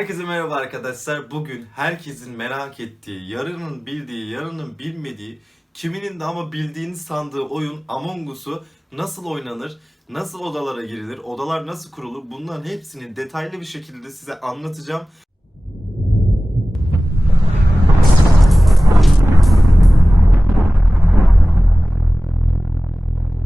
Herkese merhaba arkadaşlar. Bugün herkesin merak ettiği, yarının bildiği, yarının bilmediği, kiminin de ama bildiğini sandığı oyun Among Us'u nasıl oynanır, nasıl odalara girilir, odalar nasıl kurulur bunların hepsini detaylı bir şekilde size anlatacağım.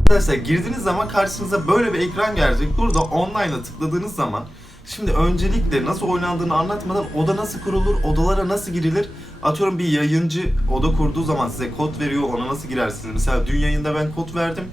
Arkadaşlar girdiğiniz zaman karşınıza böyle bir ekran gelecek. Burada online'a tıkladığınız zaman şimdi öncelikle nasıl oynandığını anlatmadan oda nasıl kurulur, odalara nasıl girilir? Atıyorum bir yayıncı oda kurduğu zaman size kod veriyor, ona nasıl girersiniz? Mesela dün yayında ben kod verdim.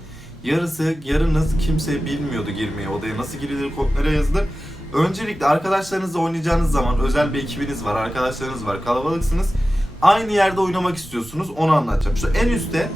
Yarısı, yarın nasıl kimse bilmiyordu girmeye, odaya nasıl girilir, kod nereye yazılır. Öncelikle arkadaşlarınızla oynayacağınız zaman özel bir ekibiniz var, arkadaşlarınız var, kalabalıksınız. Aynı yerde oynamak istiyorsunuz, onu anlatacağım. Şu en üstte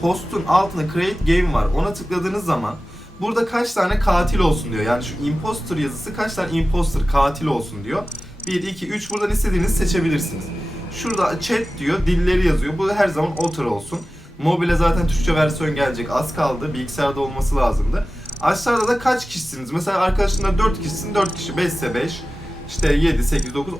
host'un altında create game var. Ona tıkladığınız zaman burada kaç tane katil olsun diyor. Yani şu imposter yazısı kaç tane imposter katil olsun diyor. 1, 2, 3 buradan istediğinizi seçebilirsiniz. Şurada chat diyor, dilleri yazıyor. Bu her zaman otter olsun. Mobile zaten Türkçe versiyon gelecek. Az kaldı. Bilgisayarda olması lazımdı. Aşağıda da kaç kişisiniz? Mesela arkadaşında 4 kişisin, 4 kişi 5 ise 5. İşte 7, 8, 9,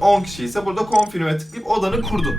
10 kişi ise burada confirm'e tıklayıp odanı kurdun.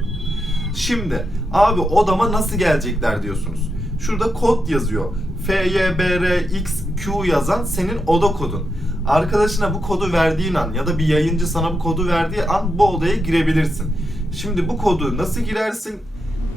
Şimdi abi odama nasıl gelecekler diyorsunuz. Şurada kod yazıyor. FYBRXQ yazan senin oda kodun. Arkadaşına bu kodu verdiğin an ya da bir yayıncı sana bu kodu verdiği an bu odaya girebilirsin. Şimdi bu kodu nasıl girersin?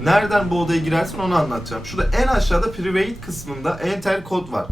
Nereden bu odaya girersin onu anlatacağım. Şurada en aşağıda private kısmında enter kod var.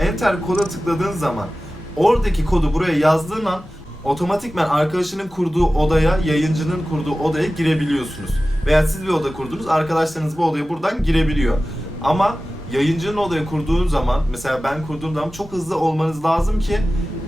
Enter koda tıkladığın zaman oradaki kodu buraya yazdığın an otomatikmen arkadaşının kurduğu odaya, yayıncının kurduğu odaya girebiliyorsunuz. Veya siz bir oda kurdunuz, arkadaşlarınız bu odaya buradan girebiliyor. Ama yayıncının odaya kurduğun zaman, mesela ben kurduğum zaman çok hızlı olmanız lazım ki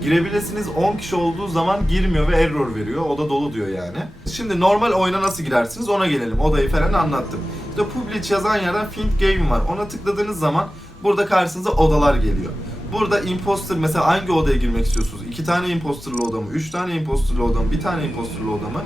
girebilirsiniz. 10 kişi olduğu zaman girmiyor ve error veriyor. Oda dolu diyor yani. Şimdi normal oyuna nasıl girersiniz ona gelelim. Odayı falan anlattım. İşte publish yazan yerden Find Game var. Ona tıkladığınız zaman burada karşınıza odalar geliyor. Burada imposter mesela hangi odaya girmek istiyorsunuz? İki tane imposterlı oda mı? Üç tane imposterlı oda mı? Bir tane imposterlı oda mı?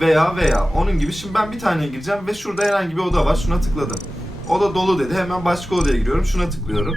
Veya veya onun gibi. Şimdi ben bir tane gireceğim ve şurada herhangi bir oda var. Şuna tıkladım. Oda dolu dedi. Hemen başka odaya giriyorum. Şuna tıklıyorum.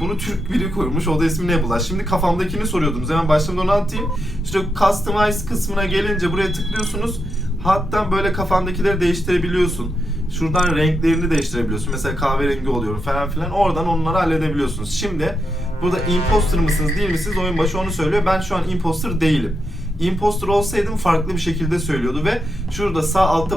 Bunu Türk biri koymuş. Oda ismi Nebula. Şimdi kafamdakini soruyordunuz. Hemen başlamadan onu anlatayım. İşte Customize kısmına gelince buraya tıklıyorsunuz. Hatta böyle kafandakileri değiştirebiliyorsun. Şuradan renklerini değiştirebiliyorsun. Mesela kahverengi oluyor falan filan. Oradan onları halledebiliyorsunuz. Şimdi burada imposter mısınız değil misiniz? Oyun başı onu söylüyor. Ben şu an imposter değilim. Imposter olsaydım farklı bir şekilde söylüyordu ve şurada sağ altta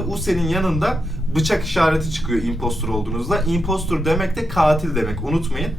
Use'nin yanında bıçak işareti çıkıyor imposter olduğunuzda. Imposter demek de katil demek. Unutmayın.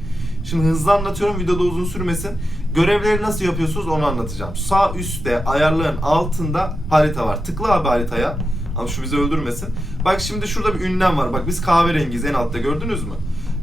Şimdi hızlı anlatıyorum videoda uzun sürmesin. Görevleri nasıl yapıyorsunuz onu anlatacağım. Sağ üstte ayarların altında harita var. Tıkla abi haritaya. Ama şu bizi öldürmesin. Bak şimdi şurada bir ünlem var. Bak biz kahverengiyiz en altta gördünüz mü?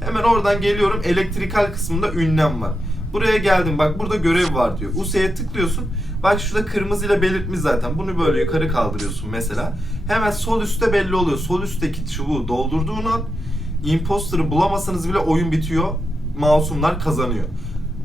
Hemen oradan geliyorum. Elektrikal kısmında ünlem var. Buraya geldim. Bak burada görev var diyor. USE'ye tıklıyorsun. Bak şurada kırmızıyla belirtmiş zaten. Bunu böyle yukarı kaldırıyorsun mesela. Hemen sol üstte belli oluyor. Sol üstteki çubuğu doldurduğun an imposter'ı bulamasanız bile oyun bitiyor. Masumlar kazanıyor.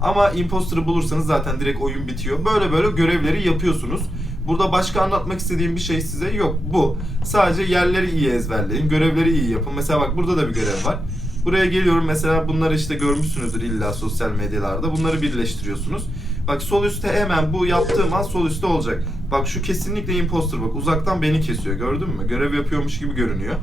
Ama imposter'ı bulursanız zaten direkt oyun bitiyor. Böyle böyle görevleri yapıyorsunuz. Burada başka anlatmak istediğim bir şey size yok. Bu. Sadece yerleri iyi ezberleyin. Görevleri iyi yapın. Mesela bak burada da bir görev var. Buraya geliyorum mesela bunları işte görmüşsünüzdür illa sosyal medyalarda. Bunları birleştiriyorsunuz. Bak sol üstte hemen bu yaptığım an sol üstte olacak. Bak şu kesinlikle imposter bak uzaktan beni kesiyor gördün mü? Görev yapıyormuş gibi görünüyor.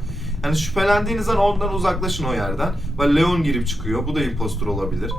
Yani şüphelendiğiniz an ondan uzaklaşın o yerden. Bak Leon girip çıkıyor. Bu da imposter olabilir.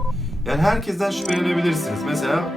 Yani herkesten şüphelenebilirsiniz. Mesela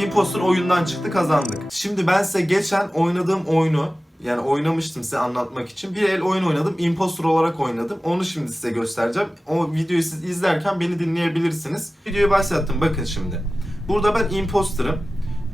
imposter oyundan çıktı kazandık. Şimdi ben size geçen oynadığım oyunu yani oynamıştım size anlatmak için. Bir el oyun oynadım. Imposter olarak oynadım. Onu şimdi size göstereceğim. O videoyu siz izlerken beni dinleyebilirsiniz. Videoyu başlattım bakın şimdi. Burada ben imposter'ım.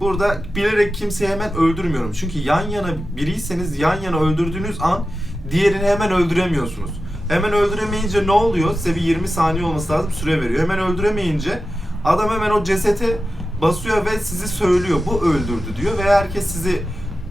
Burada bilerek kimseyi hemen öldürmüyorum. Çünkü yan yana biriyseniz yan yana öldürdüğünüz an diğerini hemen öldüremiyorsunuz. Hemen öldüremeyince ne oluyor? Size bir 20 saniye olması lazım süre veriyor. Hemen öldüremeyince adam hemen o cesete basıyor ve sizi söylüyor. Bu öldürdü diyor ve herkes sizi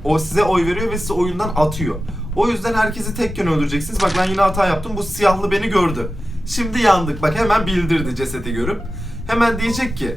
o size oy veriyor ve sizi oyundan atıyor. O yüzden herkesi tekken öldüreceksiniz. Bak ben yine hata yaptım. Bu siyahlı beni gördü. Şimdi yandık. Bak hemen bildirdi cesedi görüp. Hemen diyecek ki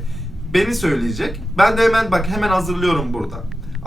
beni söyleyecek. Ben de hemen bak hemen hazırlıyorum burada.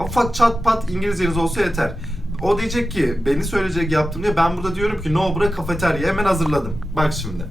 Ufak çat pat İngilizceniz olsa yeter. O diyecek ki beni söyleyecek yaptım diye ben burada diyorum ki no bura kafeterya hemen hazırladım. Bak şimdi.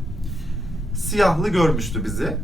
Siyahlı görmüştü bizi.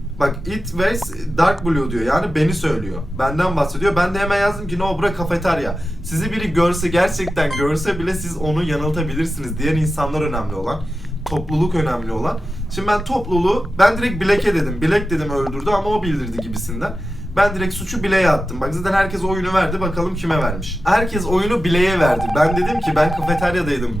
Bak it wears dark blue diyor. Yani beni söylüyor. Benden bahsediyor. Ben de hemen yazdım ki no bura kafeterya. Sizi biri görse gerçekten görse bile siz onu yanıltabilirsiniz. Diğer insanlar önemli olan. Topluluk önemli olan. Şimdi ben topluluğu ben direkt Black'e dedim. Black dedim öldürdü ama o bildirdi gibisinden. Ben direkt suçu Bile'ye attım. Bak zaten herkes oyunu verdi. Bakalım kime vermiş. Herkes oyunu Bile'ye verdi. Ben dedim ki ben kafeteryadaydım.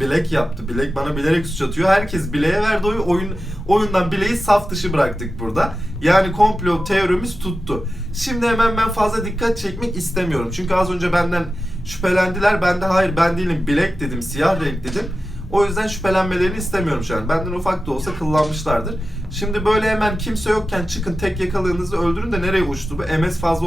Bilek yaptı. Bilek bana bilerek suç atıyor. Herkes Bile'ye verdi oyu. Oyun, oyundan Bile'yi saf dışı bıraktık burada. Yani komplo teorimiz tuttu. Şimdi hemen ben fazla dikkat çekmek istemiyorum. Çünkü az önce benden şüphelendiler. Ben de hayır ben değilim. Bilek dedim. Siyah renk dedim. O yüzden şüphelenmelerini istemiyorum şu an. Benden ufak da olsa kıllanmışlardır. Şimdi böyle hemen kimse yokken çıkın tek yakalığınızı öldürün de nereye uçtu bu? MS fazla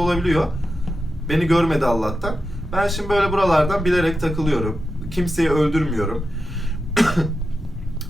olabiliyor. Beni görmedi Allah'tan. Ben şimdi böyle buralardan bilerek takılıyorum. Kimseyi öldürmüyorum.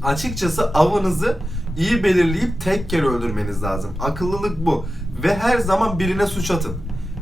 Açıkçası avınızı iyi belirleyip tek kere öldürmeniz lazım. Akıllılık bu. Ve her zaman birine suç atın.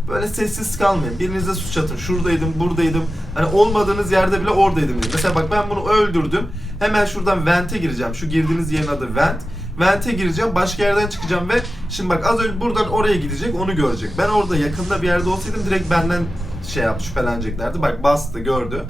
Böyle sessiz kalmayın. Birinize suç atın. Şuradaydım, buradaydım. Hani olmadığınız yerde bile oradaydım. deyin. Mesela bak ben bunu öldürdüm. Hemen şuradan vent'e gireceğim. Şu girdiğiniz yerin adı vent. Vent'e gireceğim. Başka yerden çıkacağım ve şimdi bak az önce buradan oraya gidecek. Onu görecek. Ben orada yakında bir yerde olsaydım direkt benden şey yaptı şüpheleneceklerdi. Bak bastı gördü.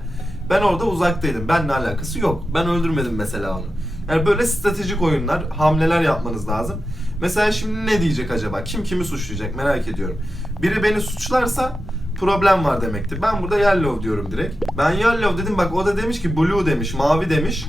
Ben orada uzaktaydım. Benimle alakası yok. Ben öldürmedim mesela onu. Yani böyle stratejik oyunlar, hamleler yapmanız lazım. Mesela şimdi ne diyecek acaba? Kim kimi suçlayacak merak ediyorum. Biri beni suçlarsa problem var demektir. Ben burada yellow diyorum direkt. Ben yellow dedim bak o da demiş ki blue demiş, mavi demiş.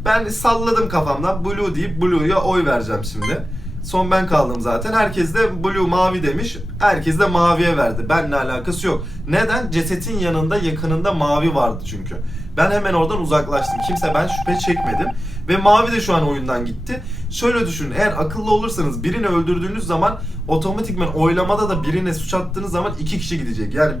Ben salladım kafamdan blue deyip blue'ya oy vereceğim şimdi. Son ben kaldım zaten. Herkes de blue mavi demiş. Herkes de maviye verdi. Benimle alakası yok. Neden? Cesetin yanında yakınında mavi vardı çünkü. Ben hemen oradan uzaklaştım. Kimse ben şüphe çekmedim. Ve mavi de şu an oyundan gitti. Şöyle düşünün. Eğer akıllı olursanız birini öldürdüğünüz zaman otomatikman oylamada da birine suç attığınız zaman iki kişi gidecek. Yani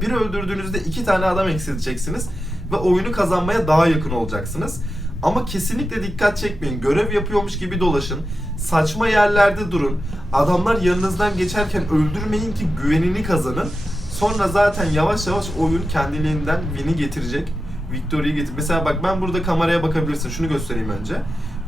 biri öldürdüğünüzde iki tane adam eksilteceksiniz. Ve oyunu kazanmaya daha yakın olacaksınız. Ama kesinlikle dikkat çekmeyin. Görev yapıyormuş gibi dolaşın. Saçma yerlerde durun. Adamlar yanınızdan geçerken öldürmeyin ki güvenini kazanın. Sonra zaten yavaş yavaş oyun kendiliğinden win'i getirecek. Victory'yi getir. Mesela bak ben burada kameraya bakabilirsin. Şunu göstereyim önce.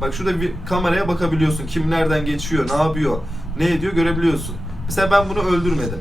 Bak şurada bir kameraya bakabiliyorsun. Kim nereden geçiyor, ne yapıyor, ne ediyor görebiliyorsun. Mesela ben bunu öldürmedim.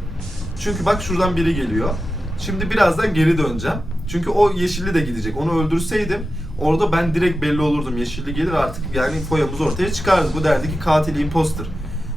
Çünkü bak şuradan biri geliyor. Şimdi birazdan geri döneceğim. Çünkü o yeşilli de gidecek. Onu öldürseydim orada ben direkt belli olurdum. Yeşilli gelir artık yani foyamız ortaya çıkardı. Bu derdi ki katil imposter.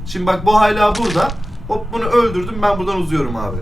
Şimdi bak bu hala burada. Hop bunu öldürdüm ben buradan uzuyorum abi.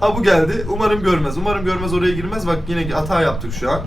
Ha bu geldi. Umarım görmez. Umarım görmez oraya girmez. Bak yine hata yaptık şu an.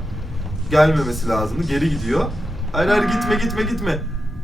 Gelmemesi lazımdı. Geri gidiyor. Hayır hayır gitme gitme gitme.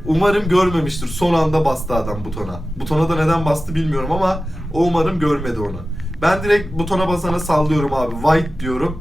Umarım görmemiştir. Son anda bastı adam butona. Butona da neden bastı bilmiyorum ama o umarım görmedi onu. Ben direkt butona basana sallıyorum abi. White diyorum.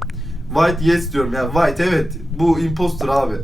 White yes diyorum. Yani white evet. Bu imposter abi.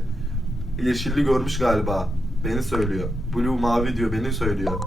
Yeşilli görmüş galiba. Beni söylüyor. Blue mavi diyor. Beni söylüyor.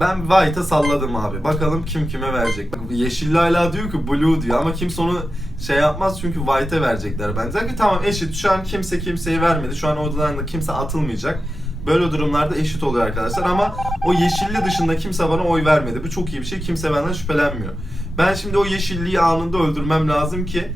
Ben White'a salladım abi. Bakalım kim kime verecek. Yeşilli hala diyor ki Blue diyor ama kimse onu şey yapmaz çünkü White'e verecekler bence. Ki tamam eşit. Şu an kimse kimseyi vermedi. Şu an odadan da kimse atılmayacak. Böyle durumlarda eşit oluyor arkadaşlar ama o yeşilli dışında kimse bana oy vermedi. Bu çok iyi bir şey. Kimse benden şüphelenmiyor. Ben şimdi o yeşilliyi anında öldürmem lazım ki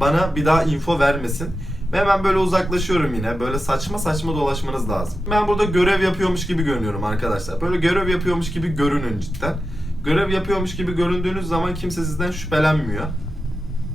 bana bir daha info vermesin. Ve hemen böyle uzaklaşıyorum yine. Böyle saçma saçma dolaşmanız lazım. Ben burada görev yapıyormuş gibi görünüyorum arkadaşlar. Böyle görev yapıyormuş gibi görünün cidden. Görev yapıyormuş gibi göründüğünüz zaman kimse sizden şüphelenmiyor.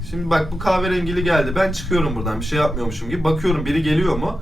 Şimdi bak bu kahverengili geldi. Ben çıkıyorum buradan bir şey yapmıyormuşum gibi. Bakıyorum biri geliyor mu?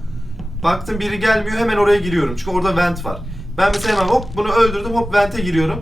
Baktım biri gelmiyor hemen oraya giriyorum. Çünkü orada vent var. Ben mesela hemen hop bunu öldürdüm hop vente giriyorum.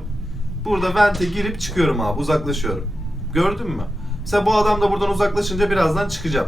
Burada vente girip çıkıyorum abi uzaklaşıyorum. Gördün mü? Mesela bu adam da buradan uzaklaşınca birazdan çıkacağım.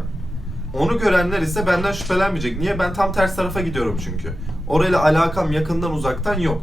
Onu görenler ise benden şüphelenmeyecek. Niye? Ben tam ters tarafa gidiyorum çünkü. Orayla alakam yakından uzaktan yok.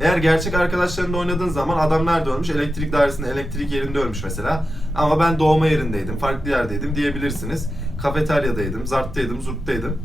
Eğer gerçek arkadaşlarınla oynadığın zaman adam nerede ölmüş? Elektrik dairesinde, elektrik yerinde ölmüş mesela. Ama ben doğma yerindeydim, farklı yerdeydim diyebilirsiniz. Kafeteryadaydım, zarttaydım, zurttaydım.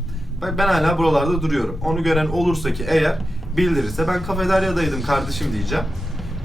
Ben, ben hala buralarda duruyorum. Onu gören olursa ki eğer bildirirse ben kafeteryadaydım kardeşim diyeceğim.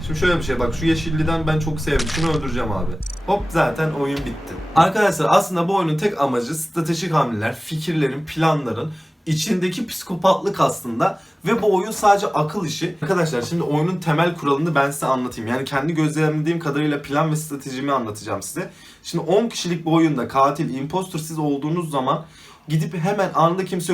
Şimdi şöyle bir şey bak şu yeşilliden ben çok sevdim. Şunu öldüreceğim abi. Hop zaten oyun bitti. Arkadaşlar aslında bu oyunun tek amacı stratejik hamleler, fikirlerin, planların içindeki psikopatlık aslında ve bu oyun sadece akıl işi. Arkadaşlar şimdi oyunun temel kuralını ben size anlatayım. Yani kendi gözlemlediğim kadarıyla plan ve stratejimi anlatacağım size. Şimdi 10 kişilik bu oyunda katil, imposter siz olduğunuz zaman Gidip hemen anında kimse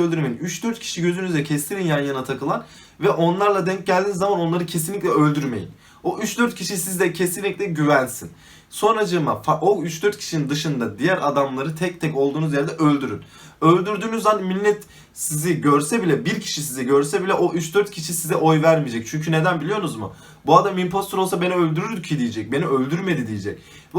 öldürmeyin. 3-4 kişi gözünüze kestirin yan yana takılan ve onlarla denk geldiğiniz zaman onları kesinlikle öldürmeyin. O 3-4 kişi sizde kesinlikle güvensin. Sonracığıma o 3-4 kişinin dışında diğer adamları tek tek olduğunuz yerde öldürün. Öldürdüğünüz an millet sizi görse bile bir kişi sizi görse bile o 3-4 kişi size oy vermeyecek. Çünkü neden biliyorsunuz mu? Bu adam impostor olsa beni öldürür ki diyecek. Beni öldürmedi diyecek. Ve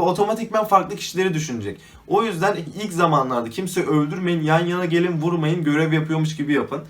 otomatikman farklı kişileri düşünecek. O yüzden ilk zamanlarda kimseyi öldürmeyin, yan yana gelin vurmayın, görev yapıyormuş gibi yapın.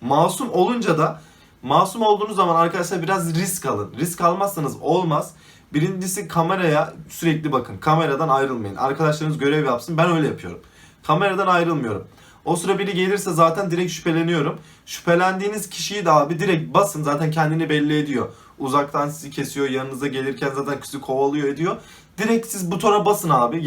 Masum olunca da masum olduğunuz zaman arkadaşlar biraz risk alın. Risk almazsanız olmaz. Birincisi kameraya sürekli bakın. Kameradan ayrılmayın. Arkadaşlarınız görev yapsın. Ben öyle yapıyorum. Kameradan ayrılmıyorum. O sıra biri gelirse zaten direkt şüpheleniyorum. Şüphelendiğiniz kişiyi de abi direkt basın. Zaten kendini belli ediyor. Uzaktan sizi kesiyor. Yanınıza gelirken zaten sizi kovalıyor ediyor. Direkt siz butona basın abi.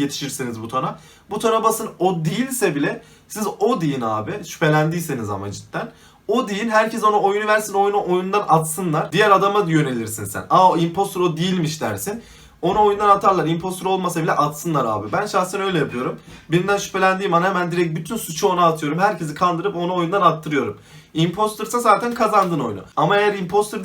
Yetişirseniz butona. Butona basın. O değilse bile siz o deyin abi. Şüphelendiyseniz ama cidden. O deyin herkes ona oyunu versin oyunu oyundan atsınlar. Diğer adama yönelirsin sen. Aa impostor o değilmiş dersin. Onu oyundan atarlar. Impostor olmasa bile atsınlar abi. Ben şahsen öyle yapıyorum. Birinden şüphelendiğim an hemen direkt bütün suçu ona atıyorum. Herkesi kandırıp onu oyundan attırıyorum. Imposter'sa zaten kazandın oyunu. Ama eğer imposter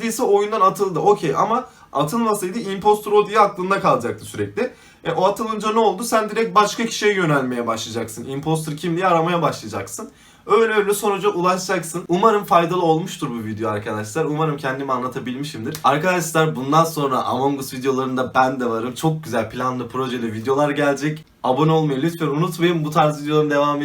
değilse oyundan atıldı. Okey ama atılmasaydı imposter o diye aklında kalacaktı sürekli. E, o atılınca ne oldu? Sen direkt başka kişiye yönelmeye başlayacaksın. Imposter kim diye aramaya başlayacaksın. Öyle öyle sonuca ulaşacaksın. Umarım faydalı olmuştur bu video arkadaşlar. Umarım kendimi anlatabilmişimdir. Arkadaşlar bundan sonra Among Us videolarında ben de varım. Çok güzel planlı projeli videolar gelecek. Abone olmayı lütfen unutmayın. Bu tarz videoların devamı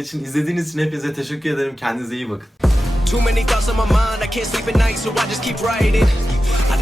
için izlediğiniz için hepinize teşekkür ederim. Kendinize iyi bakın. Too many thoughts on my mind, I can't sleep at night, so I just keep writing.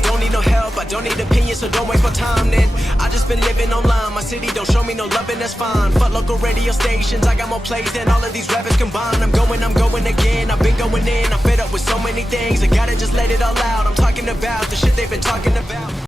Don't need no help, I don't need opinions, so don't waste my time then. I just been living online, my city don't show me no love, and that's fine. Fuck local radio stations, I got more plays than all of these rappers combined. I'm going, I'm going again, I've been going in, I'm fed up with so many things, I gotta just let it all out. I'm talking about the shit they've been talking about.